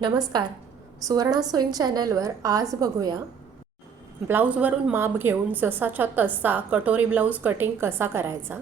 नमस्कार. सुवर्णा सोईन चॅनलवर आज बघूया. ब्लाऊजवरून माप घेऊन जसाच्या तसा कटोरी ब्लाऊज कटिंग कसा करायचा?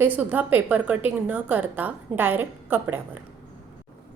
ते सुद्धा पेपर कटिंग न करता डायरेक्ट कपड्यावर.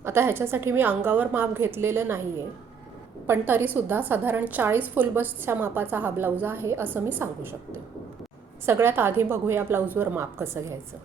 आता ह्याच्यासाठी मी अंगावर माप घेतलेलं नाही आहे पण तरीसुद्धा साधारण चाळीस फुल बसच्या मापाचा हा ब्लाऊज आहे असं मी सांगू शकते. सगळ्यात आधी बघूया ब्लाऊजवर माप कसं घ्यायचं.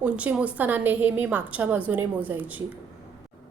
उंची मोजताना नेहमी मागच्या बाजूने मोजायची.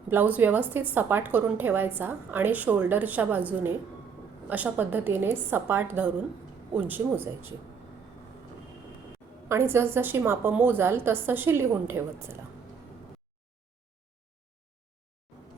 ब्लाऊज व्यवस्थित सपाट करून ठेवायचा आणि शोल्डरच्या बाजूने अशा पद्धतीने सपाट धरून उंची मोजायची. आणि जसजशी मापं मोजाल तसतशी लिहून ठेवत चला.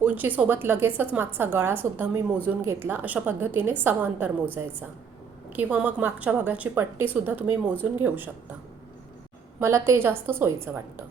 उंचीसोबत लगेचच मागचा गळासुद्धा मी मोजून घेतला. अशा पद्धतीने समांतर मोजायचा. किंवा मग मागच्या भागाची पट्टीसुद्धा तुम्ही मोजून घेऊ शकता. मला ते जास्त सोयीचं वाटतं.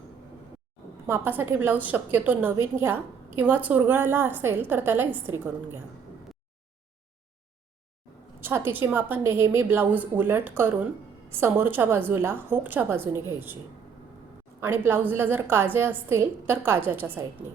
मापासाठी ब्लाऊज शक्यतो नवीन घ्या. किंवा चुरगळाला असेल तर त्याला इस्त्री करून घ्या. छातीची मापन नेहमी ब्लाऊज उलट करून समोरच्या बाजूला होकच्या बाजूने घ्यायची. आणि ब्लाऊजला जर काजे असतील तर काजाच्या साईडने.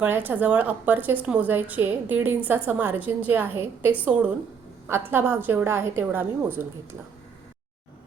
गळ्याच्या जवळ अप्पर चेस्ट मोजायची आहे. दीड इंचाचं मार्जिन जे आहे ते सोडून आतला भाग जेवढा आहे तेवढा मी मोजून घेतला.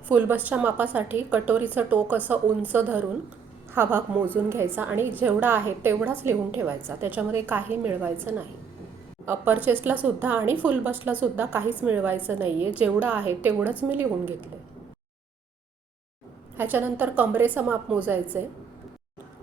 फुलबसच्या मापासाठी कटोरीचं टोक असं उंच धरून हा भाग मोजून घ्यायचा आणि जेवढा आहे तेवढाच लिहून ठेवायचा. त्याच्यामध्ये काही मिळवायचं नाही. अप्पर चेस्टला सुद्धा आणि फुल बसला सुद्धा काहीच मिळवायचं नाही आहे जेवढं आहे तेवढंच मी लिहून घेतलं ह्याच्यानंतर कमरेचं माप मोजायचं. आहे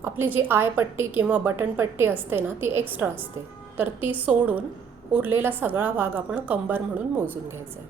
आपली जी आय पट्टी किंवा बटन पट्टी असते ना ती एक्स्ट्रा असते. तर ती सोडून उरलेला सगळा भाग आपण कंबर म्हणून मोजून घ्यायचा आहे.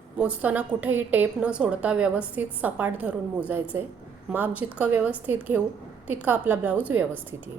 मोजताना कुठेही टेप न सोडता व्यवस्थित सपाट धरून मोजायचं. आहे माप जितकं व्यवस्थित घेऊ तितका आपला ब्लाऊज व्यवस्थित येईल.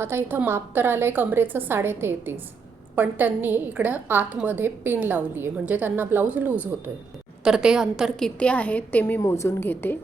आता इथं माप तर आलं आहे कमरेचं साडे तेहतीस पण त्यांनी इकडं आतमध्ये पिन लावली आहे म्हणजे त्यांना ब्लाऊज लूज होतो आहे तर ते अंतर किती आहे ते मी मोजून घेते.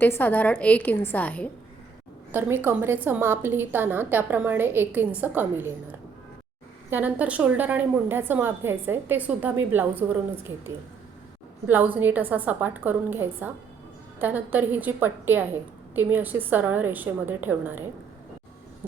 ते साधारण एक इंच आहे. तर मी कमरेचं माप लिहिताना त्याप्रमाणे एक इंच कमी लिहिणार. त्यानंतर शोल्डर आणि मुंढ्याचं माप घ्यायचं आहे ते सुद्धा मी ब्लाऊजवरूनच घेते. ब्लाऊज नीट असा सपाट करून घ्यायचा. त्यानंतर ही जी पट्टी आहे ती मी अशी सरळ रेषेमध्ये ठेवणार आहे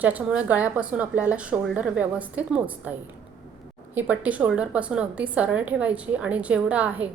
ज्याच्यामुळे गळ्यापासून आपल्याला शोल्डर व्यवस्थित मोजता येईल. ही पट्टी शोल्डरपासून अगदी सरळ ठेवायची आणि जेवढं आहे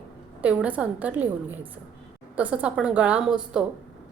तेवढंच अंतर लिहून घ्यायचं. तसंच आपण गळा मोजतो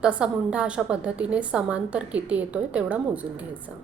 तसा मुंडा अशा पद्धतीने समांतर किती येतोय तेवढा मोजून घ्यायचा.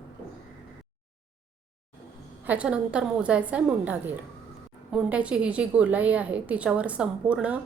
ह्याच्यानंतर मोजायचा आहे मुंडाघेर. मुंड्याची ही जी गोलाई आहे तिच्यावर संपूर्ण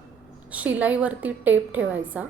शिलाईवरती टेप ठेवायचा.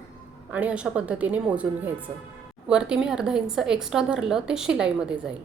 आणि अशा पद्धतीने मोजून घ्यायचं. वरती मी अर्धा इंच एक्स्ट्रा धरलं ते शिलाईमध्ये जाईल.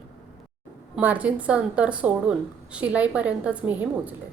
मार्जिनचं अंतर सोडून शिलाईपर्यंतच मी हे मोजले.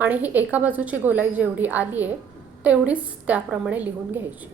आणि ही एका बाजूची गोलाई जेवढी आली आहे तेवढीच त्याप्रमाणे लिहून घ्यायची.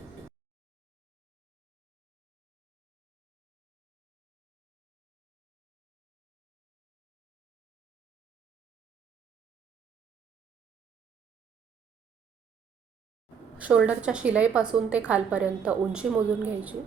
शोल्डरच्या शिलाईपासून ते खालपर्यंत उंची मोजून घ्यायची.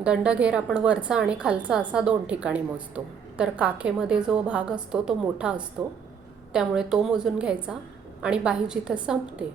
दंडघेर आपण वरचा आणि खालचा असा दोन ठिकाणी मोजतो. तर काखेमध्ये जो भाग असतो तो मोठा असतो. त्यामुळे तो मोजून घ्यायचा आणि बाही जिथं संपते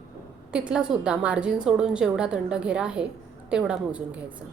तिथलासुद्धा मार्जिन सोडून जेवढा दंडघेर आहे तेवढा मोजून घ्यायचा.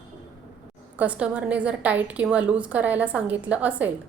कस्टमरने जर टाईट किंवा लूज करायला सांगितलं असेल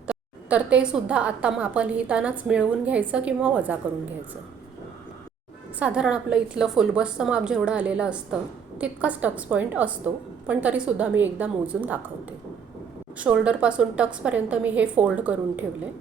तर ते सुद्धा आत्ता मापं लिहितानाच मिळवून घ्यायचं किंवा वजा करून घ्यायचं. साधारण आपलं इथलं फुलबसचं माप जेवढं आलेलं असतं तितकाच टक्स पॉईंट असतो. पण तरीसुद्धा मी एकदा मोजून दाखवते. शोल्डरपासून टक्सपर्यंत मी हे फोल्ड करून ठेवले.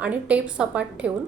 आणि टेप सपाट ठेवून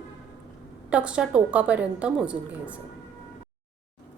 टक्सच्या टोकापर्यंत मोजून घ्यायचं.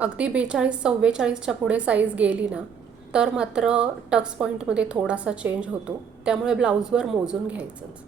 अगदी बेचाळीस चव्वेचाळीसच्या पुढे साईज गेली ना तर मात्र टक्स पॉईंटमध्ये थोडासा चेंज होतो. त्यामुळे ब्लाऊजवर मोजून घ्यायचंच.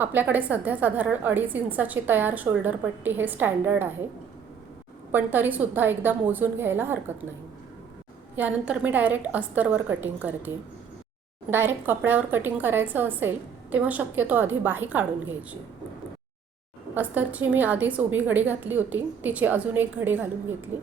आपल्याकडे सध्या साधारण अडीच इंचाची तयार शोल्डर पट्टी हे स्टँडर्ड आहे. पण तरीसुद्धा एकदा मोजून घ्यायला हरकत नाही. यानंतर मी डायरेक्ट अस्तरवर कटिंग करते. डायरेक्ट कपड्यावर कटिंग करायचं असेल तेव्हा शक्यतो आधी बाही काढून घ्यायची. अस्तरची मी आधीच उभी घडी घातली होती तिची अजून एक घडी घालून घेतली.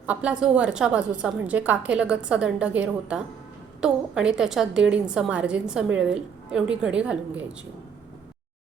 आपला जो वरच्या बाजूचा म्हणजे काखेलगतचा दंडघेर होता तो आणि त्याच्यात दीड इंच मार्जिनचं मिळवेल एवढी घडी घालून घ्यायची.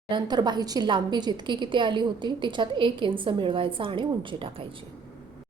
त्यानंतर बाहीची लांबी जितकी किती आली होती तिच्यात एक इंच मिळवायचा आणि उंची टाकायची.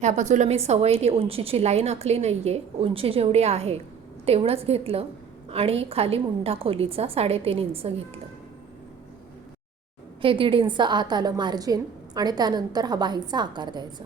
ह्या बाजूला मी सवयीने उंचीची लाईन आखली नाही आहे उंची जेवढी आहे तेवढंच घेतलं आणि खाली मुंडा खोलीचा साडेतीन इंच घेतलं. हे दीड इंच आत आलं मार्जिन आणि त्यानंतर हा बाहीचा आकार द्यायचा.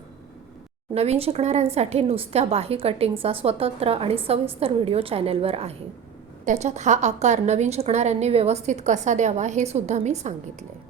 नवीन शिकणाऱ्यांसाठी नुसत्या बाही कटिंगचा स्वतंत्र आणि सविस्तर व्हिडिओ चॅनलवर आहे. त्याच्यात हा आकार नवीन शिकणाऱ्यांनी व्यवस्थित कसा द्यावा हे सुद्धा मी सांगितले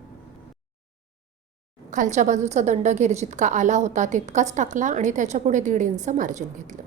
खालच्या बाजूचा दंडघेर जितका आला होता तितकाच टाकला आणि त्याच्या पुढे दीड इंच मार्जिन घेतलं.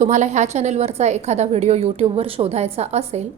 तुम्हाला ह्या चॅनलवरचा एखादा व्हिडिओ यूट्यूबवर शोधायचा असेल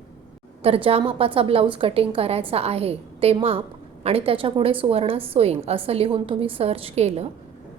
तर ज्या मापाचा ब्लाऊज कटिंग करायचा आहे ते माप आणि त्याच्या पुढे सुवर्ण सोईंग असं लिहून तुम्ही सर्च केलं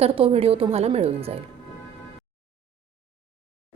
तर तो व्हिडिओ तुम्हाला मिळून जाईल.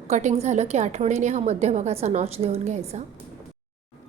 कटिंग झालं की आठवणीने हा मध्यभागाचा नॉच देऊन घ्यायचा.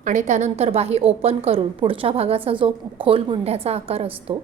आणि त्यानंतर बाही ओपन करून पुढच्या भागाचा जो खोल मुंड्याचा आकार असतो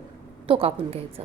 तो कापून घ्यायचा.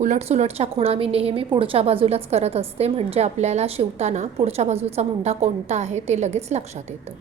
उलटसुलटच्या खुणा मी नेहमी पुढच्या बाजूलाच करत असते म्हणजे आपल्याला शिवताना पुढच्या बाजूचा मुंडा कोणता आहे ते लगेच लक्षात येतं.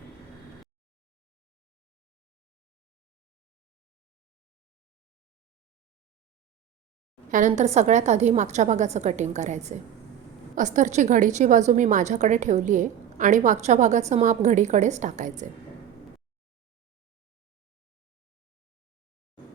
त्यानंतर सगळ्यात आधी मागच्या भागाचं कटिंग करायचं आहे अस्तरची घडीची बाजू मी माझ्याकडे ठेवली आहे आणि मागच्या भागाचं माप घडीकडेच टाकायचं आहे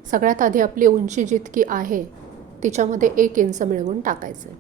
सगळ्यात आधी आपली उंची जितकी आहे तिच्यामध्ये एक इंच मिळवून टाकायचं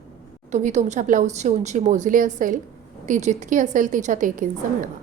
तुम्ही तुमच्या ब्लाऊजची उंची मोजली असेल ती जितकी असेल तिच्यात एक इंच मिळवा.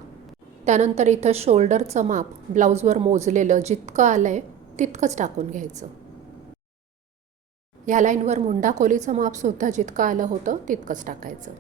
त्यानंतर इथं शोल्डरचं माप ब्लाऊजवर मोजलेलं जितकं आलं आहे तितकंच टाकून घ्यायचं. या लाईनवर मुंडा खोलीचं मापसुद्धा जितकं आलं होतं तितकंच टाकायचं.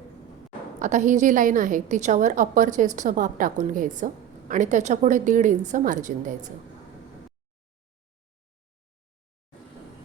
आता ही जी लाईन आहे तिच्यावर अप्पर चेस्टचं माप टाकून घ्यायचं आणि त्याच्यापुढे दीड इंच मार्जिन द्यायचं.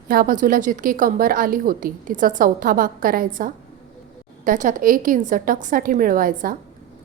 ह्या बाजूला जितकी कंबर आली होती तिचा चौथा भाग करायचा त्याच्यात एक इंच टकसाठी मिळवायचा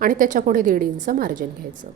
आणि त्याच्यापुढे दीड इंच मार्जिन घ्यायचं.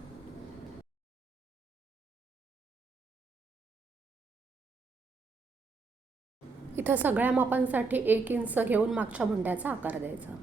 इथं सगळ्या मापांसाठी एक इंच घेऊन मागच्या मुंड्याचा आकार द्यायचा.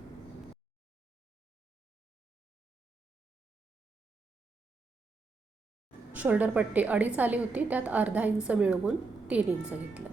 शोल्डर पट्टी अडीच आली होती त्यात अर्धा इंच मिळवून तीन इंच घेतलं.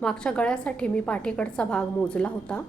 मागच्या गळ्यासाठी मी पाठीकडचा भाग मोजला होता.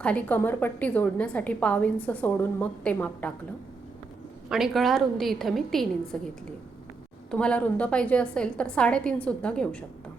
खाली कमरपट्टी जोडण्यासाठी पाव इंच सोडून मग ते माप टाकलं. आणि गळा रुंदी इथं मी तीन इंच घेतली. तुम्हाला रुंद पाहिजे असेल तर साडेतीनसुद्धा घेऊ शकता.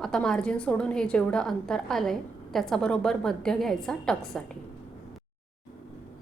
आता मार्जिन सोडून हे जेवढं अंतर आलं आहे त्याचा बरोबर मध्य घ्यायचा टक्ससाठी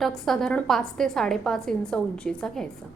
टक्स साधारण पाच ते साडेपाच इंच उंचीचा घ्यायचा.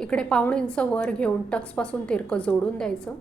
इकडे पाऊण इंच वर घेऊन टक्सपासून तिरकं जोडून द्यायचं.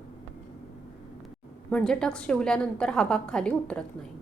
म्हणजे टक्स शिवल्यानंतर हा भाग खाली उतरत नाही.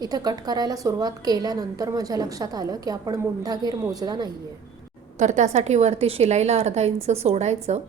इथे कट करायला सुरुवात केल्यानंतर माझ्या लक्षात आलं की आपण मुंढा घेर मोजला नाही आहे तर त्यासाठी वरती शिलाईला अर्धा इंच सोडायचं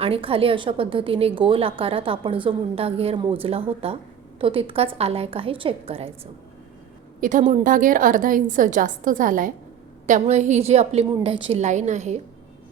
आणि खाली अशा पद्धतीने गोल आकारात आपण जो मुंडा घेर मोजला होता तो तितकाच आलाय का हे चेक करायचं. इथे मुंडा घेर अर्धा इंच जास्त झाला आहे त्यामुळे ही जी आपली मुंड्याची लाईन आहे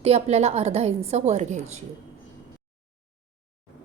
ती आपल्याला अर्धा इंच वर घ्यायची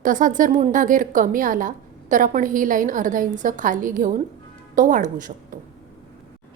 तसाच जर मुंडा घेर कमी आला तर आपण ही लाईन अर्धा इंच खाली घेऊन तो वाढवू शकतो.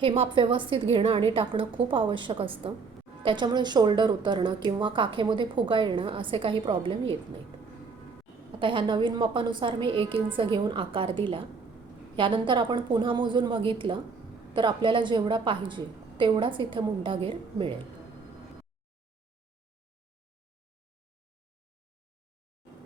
हे माप व्यवस्थित घेणं आणि टाकणं खूप आवश्यक असतं. त्याच्यामुळे शोल्डर उतरणं किंवा काखेमध्ये फुगा येणं असे काही प्रॉब्लेम येत नाहीत. आता ह्या नवीन मापानुसार मी एक इंच घेऊन आकार दिला. यानंतर आपण पुन्हा मोजून बघितलं तर आपल्याला जेवढा पाहिजे तेवढाच इथे मुंडागेर मिळेल.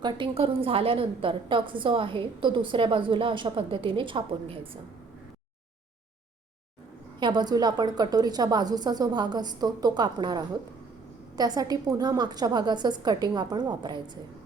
कटिंग करून झाल्यानंतर टक्स जो आहे तो दुसऱ्या बाजूला अशा पद्धतीने छापून घ्यायचा. ह्या बाजूला आपण कटोरीच्या बाजूचा जो भाग असतो तो कापणार आहोत. त्यासाठी पुन्हा मागच्या भागाचंच कटिंग आपण वापरायचं आहे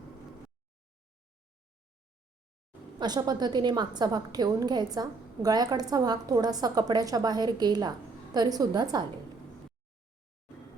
अशा पद्धतीने मागचा भाग ठेवून घ्यायचा. गळ्याकडचा भाग थोडासा कपड्याच्या बाहेर गेला तरीसुद्धा चालेल.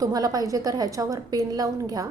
तुम्हाला पाहिजे तर ह्याच्यावर पेन लावून घ्या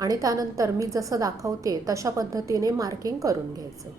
आणि त्यानंतर मी जसं दाखवते तशा पद्धतीने मार्किंग करून घ्यायचं.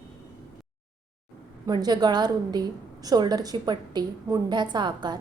म्हणजे गळा रुंदी शोल्डरची पट्टी मुंड्याचा आकार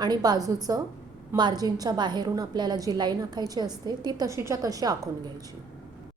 आणि बाजूचं मार्जिनच्या बाहेरून आपल्याला जी लाईन आखायची असते ती तशीच्या तशी आखून घ्यायची.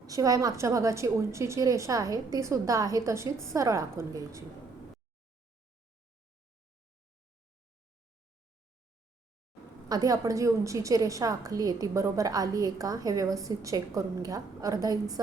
शिवाय मागच्या भागाची उंचीची रेषा आहे ती सुद्धा आहे तशीच सरळ आखून घ्यायची. आधी आपण जी उंचीची रेषा आखली आहे ती बरोबर आली आहे का हे व्यवस्थित चेक करून घ्या. अर्धा इंच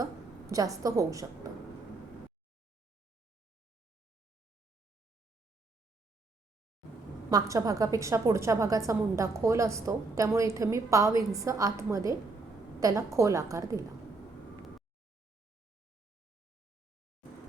जास्त होऊ शकतं. मागच्या भागापेक्षा पुढच्या भागाचा मुंडा खोल असतो. त्यामुळे इथे मी पाव इंच आतमध्ये त्याला खोल आकार दिला.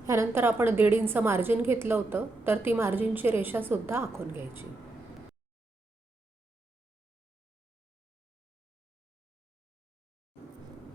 ह्यानंतर आपण दीड इंच मार्जिन घेतलं होतं तर ती मार्जिनची रेषासुद्धा आखून घ्यायची.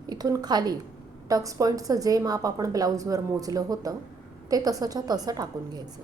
इथून खाली टक्स पॉईंटचं जे माप आपण ब्लाऊजवर मोजलं होतं ते तसंच्या तसं टाकून घ्यायचं.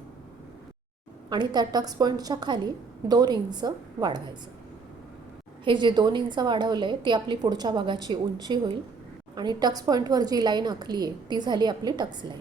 आणि त्या टक्स पॉईंटच्या खाली दोन इंच वाढवायचं. हे जे दोन इंच वाढवलं आहे ती आपली पुढच्या भागाची उंची होईल आणि टक्स पॉईंटवर जी लाईन आखली आहे ती झाली आपली टक्स लाईन.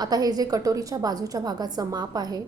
आता हे जे कटोरीच्या बाजूच्या भागाचं माप आहे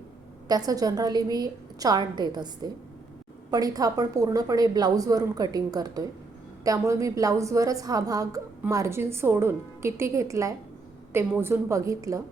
त्याचं जनरली मी चार्ट देत असते. पण इथं आपण पूर्णपणे ब्लाऊजवरून कटिंग करतो आहे त्यामुळे मी ब्लाऊजवरच हा भाग मार्जिन सोडून किती घेतला आहे ते मोजून बघितलं.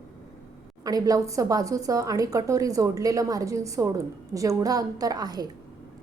आणि ब्लाऊजचं बाजूचं आणि कटोरी जोडलेलं मार्जिन सोडून जेवढं अंतर आहे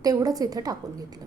तेवढंच इथे टाकून घेतलं.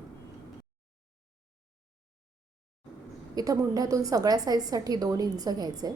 इथं मुंढ्यातून सगळ्या साईजसाठी दोन इंच घ्यायचे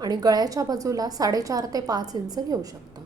आणि गळ्याच्या बाजूला साडेचार ते पाच इंच घेऊ शकता.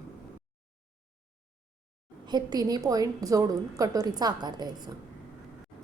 हे तिन्ही पॉईंट जोडून कटोरीचा आकार द्यायचा.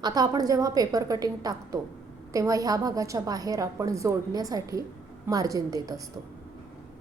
आता आपण जेव्हा पेपर कटिंग टाकतो तेव्हा ह्या भागाच्या बाहेर आपण जोडण्यासाठी मार्जिन देत असतो.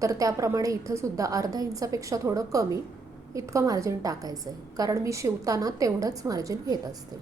तर त्याप्रमाणे इथंसुद्धा अर्धा इंचापेक्षा थोडं कमी इतकं मार्जिन टाकायचं आहे कारण मी शिवताना तेवढंच मार्जिन घेत असते.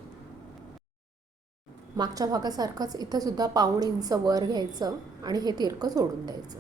मागच्या भागासारखंच इथंसुद्धा पाऊण इंच वर घ्यायचं आणि हे तिरकं सोडून द्यायचं.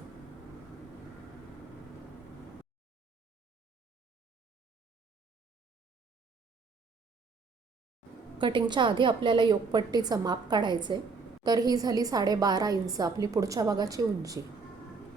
कटिंगच्या आधी आपल्याला योगपट्टीचं माप काढायचे तर ही झाली साडेबारा इंच आपली पुढच्या भागाची उंची.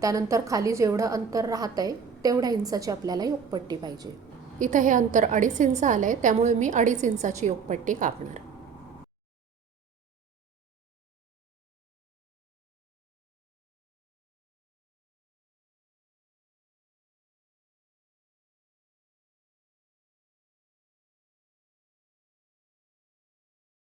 त्यानंतर खाली जेवढं अंतर राहत आहे तेवढ्या इंचाची आपल्याला योगपट्टी पाहिजे. इथं हे अंतर अडीच इंच आलं आहे त्यामुळे मी अडीच इंचाची योगपट्टी कापणार.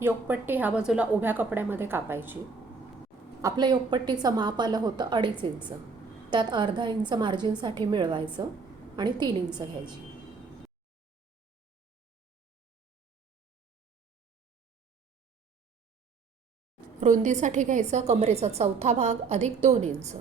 योगपट्टी ह्या बाजूला उभ्या कपड्यामध्ये कापायची. आपल्या योगपट्टीचं माप आलं होतं अडीच इंच. त्यात अर्धा इंच मार्जिनसाठी मिळवायचं आणि तीन इंच घ्यायची. रुंदीसाठी घ्यायचं कमरेचा चौथा भाग अधिक दोन इंच.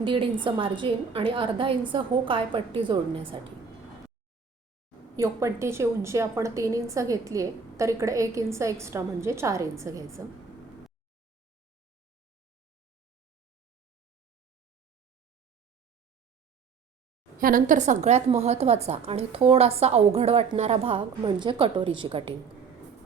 दीड इंच मार्जिन आणि अर्धा इंच हो काय पट्टी जोडण्यासाठी. योगपट्टीची उंची आपण तीन इंच घेतली आहे तर इकडे एक इंच एक्स्ट्रा म्हणजे चार इंच घ्यायचं. ह्यानंतर सगळ्यात महत्त्वाचा आणि थोडासा अवघड वाटणारा भाग म्हणजे कटोरीची कटिंग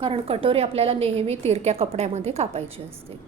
कारण कटोरी आपल्याला नेहमी तिरक्या कपड्यामध्ये कापायची असते.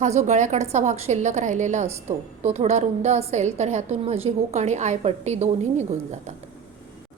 हा जो गळ्याकडचा भाग शिल्लक राहिलेला असतो तो थोडा रुंद असेल तर ह्यातून माझी हुक आणि आयपट्टी दोन्ही निघून जातात.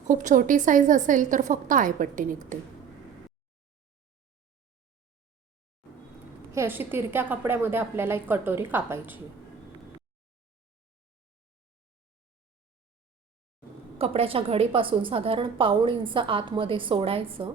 खूप छोटी साईज असेल तर फक्त आयपट्टी निघते. हे अशी तिरक्या कपड्यामध्ये आपल्याला एक कटोरी कापायची कपड्याच्या घडीपासून साधारण पाऊण इंच आतमध्ये सोडायचं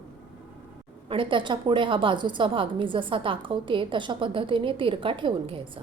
आणि त्याच्या पुढे हा बाजूचा भाग मी जसा दाखवते तशा पद्धतीने तिरका ठेवून घ्यायचा.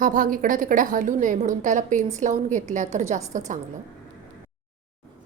हा भाग इकडं तिकडे हलू नये म्हणून त्याला पेन्स लावून घेतल्या तर जास्त चांगलं.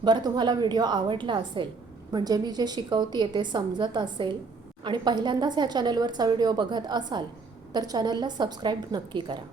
बरं तुम्हाला व्हिडिओ आवडला असेल म्हणजे मी जे शिकवते ते समजत असेल आणि पहिल्यांदाच ह्या चॅनलवरचा व्हिडिओ बघत असाल तर चॅनलला सबस्क्राईब नक्की करा.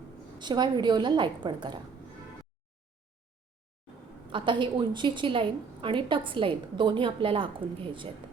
शिवाय व्हिडिओला लाईक पण करा. आता ही उंचीची लाईन आणि टक्स लाईन दोन्ही आपल्याला आखून घ्यायचे आहेत.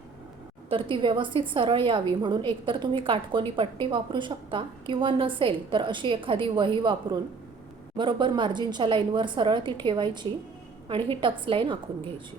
तर ती व्यवस्थित सरळ यावी म्हणून एकतर तुम्ही काटकोनी पट्टी वापरू शकता किंवा नसेल तर अशी एखादी वही वापरून बरोबर मार्जिनच्या लाईनवर सरळ ती ठेवायची. आणि ही टक्स लाईन आखून घ्यायची.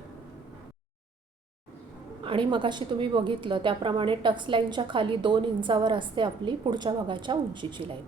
आणि मगाशी तुम्ही बघितलं त्याप्रमाणे टक्स लाईनच्या खाली दोन इंचावर असते आपली पुढच्या भागाच्या उंचीची लाईन.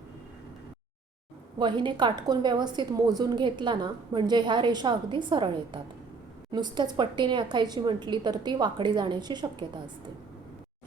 वहीने काटकून व्यवस्थित मोजून घेतला ना म्हणजे ह्या रेषा अगदी सरळ येतात. नुसत्याच पट्टीने आखायची म्हटली तर ती वाकडी जाण्याची शक्यता असते.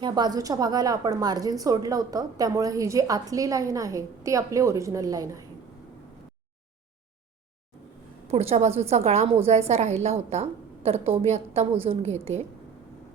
ह्या बाजूच्या भागाला आपण मार्जिन सोडलं होतं त्यामुळे ही जी आतली लाईन आहे ती आपली ओरिजिनल लाईन आहे. पुढच्या बाजूचा गळा मोजायचा राहिला होता तर तो मी आत्ता मोजून घेते.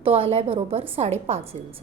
तो आला आहे बरोबर साडेपाच इंच.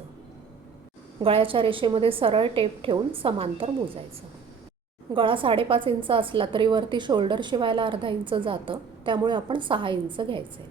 गळ्याच्या रेषेमध्ये सरळ टेप ठेवून समांतर मोजायचं. गळा साडेपाच इंच असला तरी वरती शोल्डर शिवायला अर्धा इंच जातं त्यामुळे आपण सहा इंच घ्यायचे.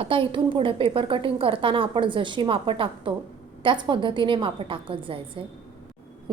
आता इथून पुढे पेपर कटिंग करताना आपण जशी मापं टाकतो त्याच पद्धतीने मापं टाकत जायचे.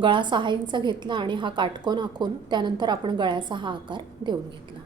गळा सहा इंच घेतला आणि हा काटकोन आखून त्यानंतर आपण गळ्याचा हा आकार देऊन घेतला.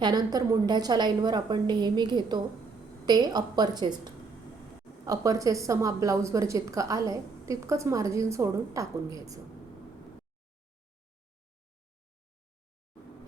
ह्यानंतर मुंड्याच्या लाईनवर आपण नेहमी घेतो ते अप्पर चेस्ट अप्पर चेस्टचं माप ब्लाऊजवर जितकं आलं आहे तितकंच मार्जिन सोडून टाकून घ्यायचं.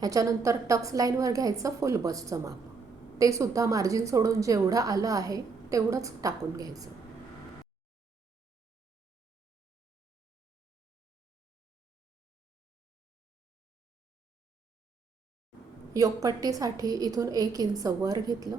ह्याच्यानंतर टक्स लाईनवर घ्यायचं फुल बसचं माप. ते सुद्धा मार्जिन सोडून जेवढं आलं आहे तेवढंच टाकून घ्यायचं. योगपट्टीसाठी इथून एक इंच वर घेतलं.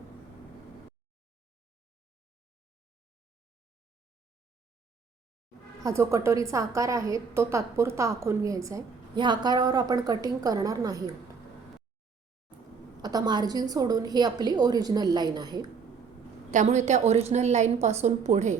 हा जो कटोरीचा आकार आहे तो तात्पुरता आखून घ्यायचा आहे. ह्या आकारावर आपण कटिंग करणार नाही आता मार्जिन सोडून ही आपली ओरिजिनल लाईन आहे. त्यामुळे त्या ओरिजिनल लाईनपासून पुढे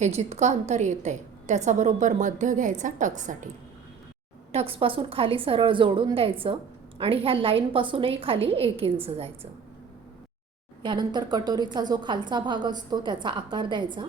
हे जितकं अंतर येतं आहे त्याचा बरोबर मध्य घ्यायचा टक्ससाठी टक्सपासून खाली सरळ जोडून द्यायचं. आणि ह्या लाईनपासूनही खाली एक इंच जायचं. यानंतर कटोरीचा जो खालचा भाग असतो त्याचा आकार द्यायचा.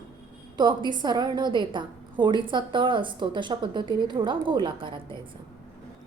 तो अगदी सरळ न देता होडीचा तळ असतो तशा पद्धतीने थोडा गोल आकारात द्यायचा.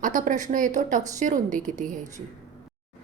आता प्रश्न येतो टक्सची रुंदी किती घ्यायची?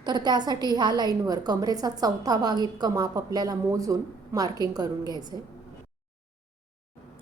तर त्यासाठी ह्या लाईनवर कमरेचा चौथा भाग इतकं माप आपल्याला मोजून मार्किंग करून घ्यायचे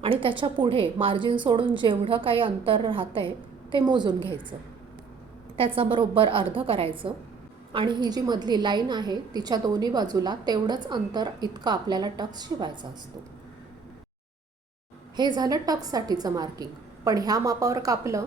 आणि त्याच्या पुढे मार्जिन सोडून जेवढं काही अंतर राहतं आहे ते मोजून घ्यायचं. त्याचा बरोबर अर्ध करायचं. आणि ही जी मधली लाईन आहे तिच्या दोन्ही बाजूला तेवढंच अंतर इतकं आपल्याला टक्स शिवायचा असतो. हे झालं टक्ससाठीचं मार्किंग. पण ह्या मापावर कापलं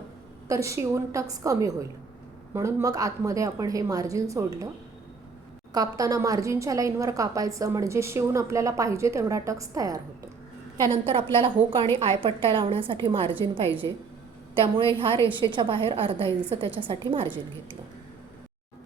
तर शिवून टक्स कमी होईल. म्हणून मग आतमध्ये आपण हे मार्जिन सोडलं. कापताना मार्जिनच्या लाईनवर कापायचं म्हणजे शिवून आपल्याला पाहिजे तेवढा टक्स तयार होतो. त्यानंतर आपल्याला होक आणि आयपट्ट्या लावण्यासाठी मार्जिन पाहिजे. त्यामुळे ह्या रेषेच्या बाहेर अर्धा इंच त्याच्यासाठी मार्जिन घेतलं.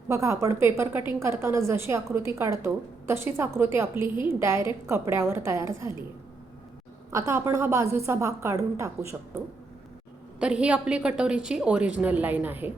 बघा आपण पेपर कटिंग करताना जशी आकृती काढतो तशीच आकृती आपली ही डायरेक्ट कपड्यावर तयार झाली आहे आता आपण हा बाजूचा भाग काढून टाकू शकतो. तर ही आपली कटोरीची ओरिजिनल लाईन आहे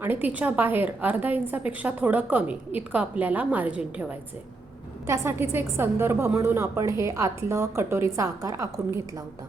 आणि तिच्या बाहेर अर्धा इंचापेक्षा थोडं कमी इतकं आपल्याला मार्जिन ठेवायचं आहे त्यासाठीच एक संदर्भ म्हणून आपण हे आतलं कटोरीचा आकार आखून घेतला होता.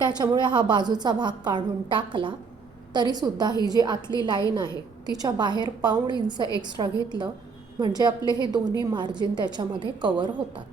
त्याच्यामुळे हा बाजूचा भाग काढून टाकला तरीसुद्धा ही जी आतली लाईन आहे तिच्या बाहेर पाऊण इंच एक्स्ट्रा घेतलं म्हणजे आपले हे दोन्ही मार्जिन त्याच्यामध्ये कवर होतात.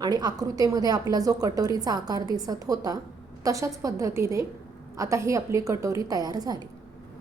आणि आकृतीमध्ये आपला जो कटोरीचा आकार दिसत होता तशाच पद्धतीने आता ही आपली कटोरी तयार झाली.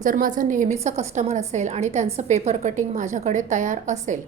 जर माझं नेहमीचं कस्टमर असेल आणि त्यांचं पेपर कटिंग माझ्याकडे तयार असेल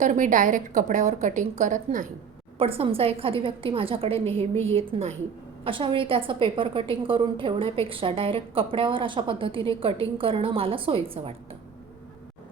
तर मी डायरेक्ट कपड्यावर कटिंग करत नाही. पण समजा एखादी व्यक्ती माझ्याकडे नेहमी येत नाही अशावेळी त्याचं पेपर कटिंग करून ठेवण्यापेक्षा डायरेक्ट कपड्यावर अशा पद्धतीने कटिंग करणं मला सोयीचं वाटतं.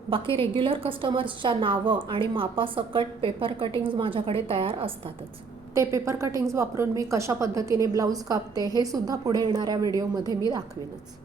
बाकी रेग्युलर कस्टमर्सच्या नावं आणि मापासकट पेपर कटिंग्ज माझ्याकडे तयार असतातच. ते पेपर कटिंग्ज वापरून मी कशा पद्धतीने ब्लाऊज कापते हे सुद्धा पुढे येणाऱ्या व्हिडिओमध्ये मी दाखवेनच.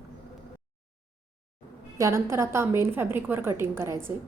यानंतर आता मेन फॅब्रिकवर कटिंग करायचे.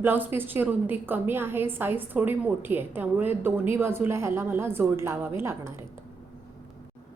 ब्लाऊज पीसची रुंदी कमी आहे साईज थोडी मोठी आहे त्यामुळे दोन्ही बाजूला ह्याला मला जोड लावावे लागणार आहेत.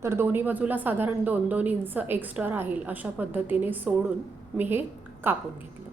तर दोन्ही बाजूला साधारण दोन दोन इंच एक्स्ट्रा राहील अशा पद्धतीने सोडून मी हे कापून घेतलं.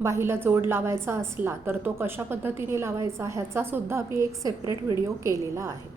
बाहीला जोड लावायचा असला तर तो कशा पद्धतीने लावायचा ह्याचासुद्धा मी एक सेपरेट व्हिडिओ केलेला आहे.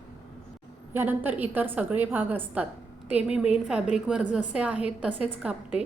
यानंतर इतर सगळे भाग असतात. ते मी मेन फॅब्रिकवर जसे आहेत तसेच कापते.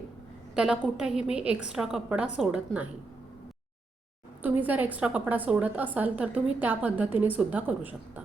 त्याला कुठेही मी एक्स्ट्रा कपडा सोडत नाही. तुम्ही जर एक्स्ट्रा कपडा सोडत असाल तर तुम्ही त्या पद्धतीने सुद्धा करू शकता.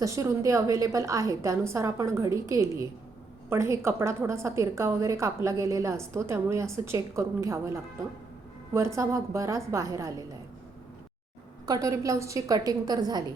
जशी रुंदी अवेलेबल आहे त्यानुसार आपण घडी केली आहे पण हे कपडा थोडासा तिरका वगैरे कापला गेलेला असतो त्यामुळे असं चेक करून घ्यावं लागतं. वरचा भाग बराच बाहेर आलेला आहे. कटोरी ब्लाऊजची कटिंग तर झाली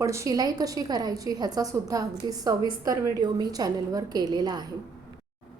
पण शिलाई कशी करायची ह्याचासुद्धा अगदी सविस्तर व्हिडिओ मी चॅनलवर केलेला आहे.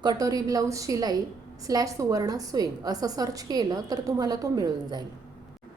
कटोरी ब्लाऊज शिलाई स्लॅश सुवर्णा स्विंग असं सर्च केलं तर तुम्हाला तो मिळून जाईल.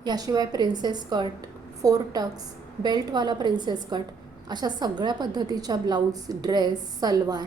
याशिवाय प्रिन्सेस कट फोर टक्स बेल्टवाला प्रिन्सेस कट अशा सगळ्या पद्धतीच्या ब्लाऊज ड्रेस सलवार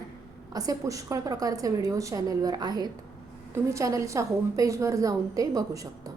असे पुष्कळ प्रकारचे व्हिडिओ चॅनलवर आहेत. तुम्ही चॅनलच्या होमपेजवर जाऊन ते बघू शकता.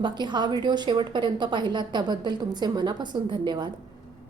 बाकी हा व्हिडिओ शेवटपर्यंत पाहिलात त्याबद्दल तुमचे मनापासून धन्यवाद.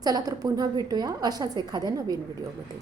चला तर पुन्हा भेटूया अशाच एखाद्या नवीन व्हिडिओमध्ये.